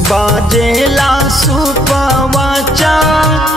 बाजेला सुपवाचा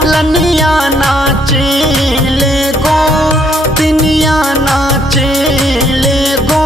लनिया नाचे ले गो तिनिया नाचे ले गो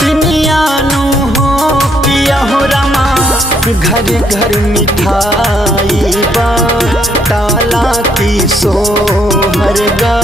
तिनिया नु हो पिया हो रमा। घर घर मिठाई बा, ताला की सोहर गा,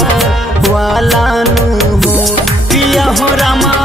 वाला नु हो पिया हो रमा।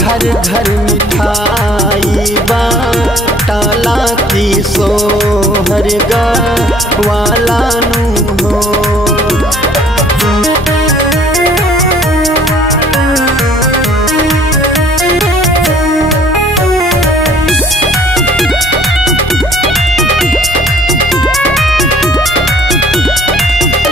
घर घर मिठाई सोहर गा वाला नु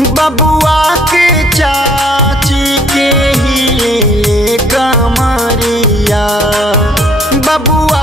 बबुआ के चाची के ही कमरिया बबुआ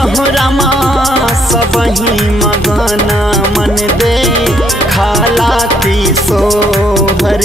हो रमा सबही मगना मन दे। खाला की सोहर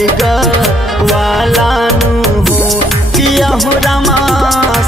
वाला हो। किया हो रमा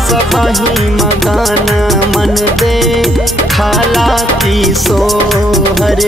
सबही मगना मन दे। खाला की सोहर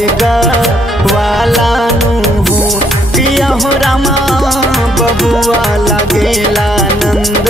सोहर वाला नु हो रमा बबुआ लागेला नंद।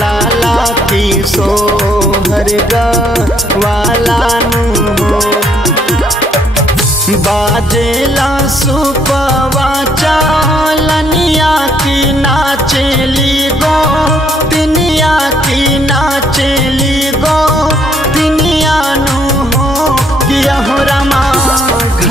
लाला की सोहर ग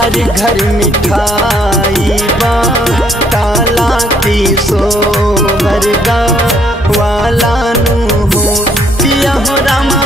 हर घर मिठाई बा की सो हर वाला नू हो रामा।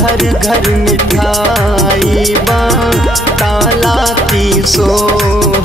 घर घर मिठाई बा काला किशो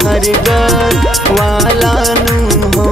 भरगा वाला नू हो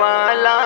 वाला